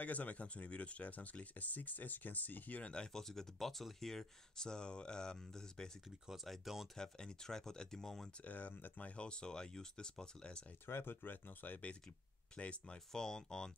I guess I may come to a new video today. I have Samsung Galaxy S6 as you can see here and I've also got the bottle here. So um, this is basically because I don't have any tripod at the moment um, at my house. So I use this bottle as a tripod right now. So I basically placed my phone on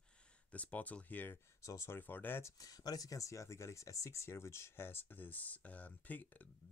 this bottle here so sorry for that but as you can see I have the Galaxy S6 here which has this um,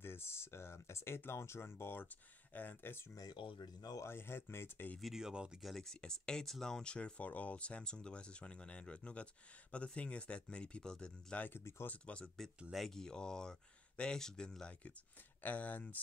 this um, S8 launcher on board and as you may already know I had made a video about the Galaxy S8 launcher for all Samsung devices running on Android Nougat. But the thing is that many people didn't like it because it was a bit laggy or they actually didn't like it. And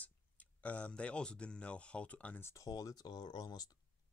um, they also didn't know how to uninstall it or almost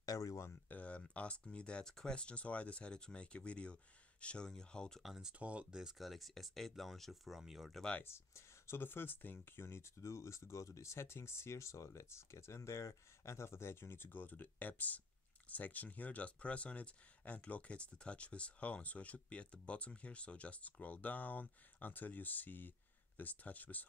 everyone um, asked me that question. So I decided to make a video showing you how to uninstall this Galaxy S8 launcher from your device. So the first thing you need to do is to go to the settings here, so let's get in there and after that you need to go to the apps section here, just press on it and locate the TouchWiz home. So it should be at the bottom here, so just scroll down until you see this TouchWiz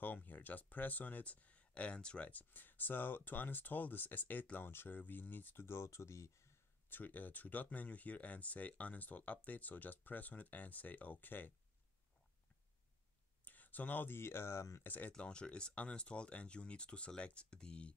home here. Just press on it and right. So to uninstall this S8 launcher, we need to go to the three, uh, three dot menu here and say uninstall update. So just press on it and say OK. So now the um, S8 launcher is uninstalled and you need to select the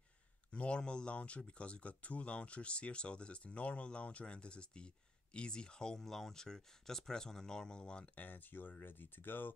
normal launcher because we've got two launchers here. So this is the normal launcher and this is the easy home launcher. Just press on the normal one and you're ready to go.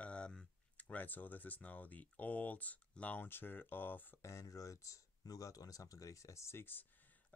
Um, Right, so this is now the old launcher of Android Nougat on the Samsung Galaxy S6.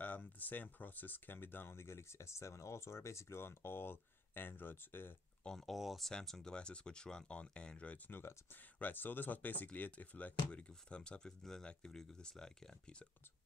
Um, the same process can be done on the Galaxy S7 also, or basically on all Android, uh, on all Samsung devices which run on Android Nougat. Right, so this was basically it. If you liked the video, give a thumbs up. If you didn't like the video, give a dislike, and peace out.